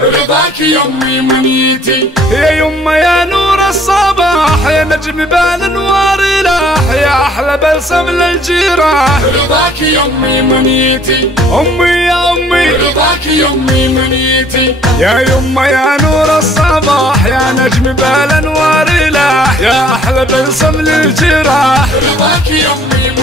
رضاك يمي منيتي. يا يما يا نور الصباح يا نجم بالانوار لاح يا أحلى بلسم للجراح رضاك يمي منيتي. أمي يا أمي. رضاك يمي منيتي. يا يما يا نور الصباح يا نجم بالانوار لاح يا أحلى بلسم للجراح رضاك يمي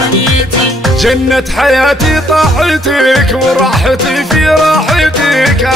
منيتي. جنة حياتي طاحتك وراحتي في راحتك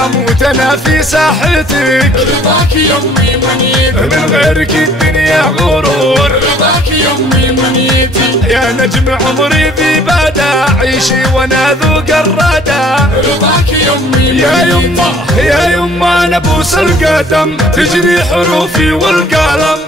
أموت أنا في ساحتك رضاك يمي منيتي من غيرك الدنيا غرور. رضاك يمي منيتي يا نجم عمري ذي بدا عيشي وأنا ذوق الردى. رضاك يمي يا يما يا يما أنا بوس القدم. تجري حروفي والقلم.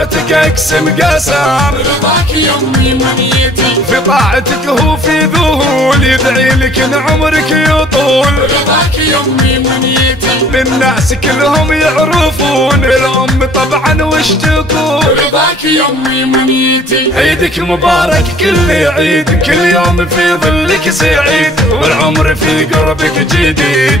بطاعتك اقسم قسم. رضاك يمي منيتي في طاعتك هو في ذهول يدعي لك إن عمرك يطول. رضاك يمي منيتي للناس كلهم يعرفون الأم طبعا وش تقول؟ رضاك يمي منيتي عيدك مبارك كل عيد كل يوم في ظلك سعيد. والعمر في قربك جديد.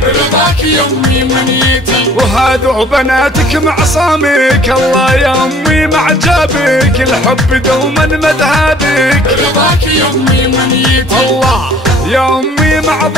رضاك يمي منيتي وهذا بناتك مع صامك الله يا أمي مع جابك الحب دوما مذهبك. رضاك يمي منيتي الله يا أمي مع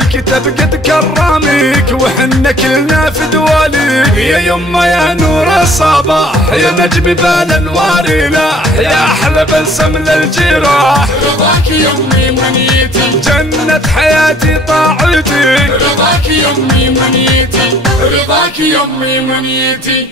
ضامك وبالكتاب قد كرامك وحنا كلنا في دواليك يا يما يا نور الصباح يا نجم بالانوار لاح يا أحلى بلسم للجراح. رضاك يمي منيتي جنة حياتي طاعتك. رضاك يمي منيتي رضاك يمي منيتي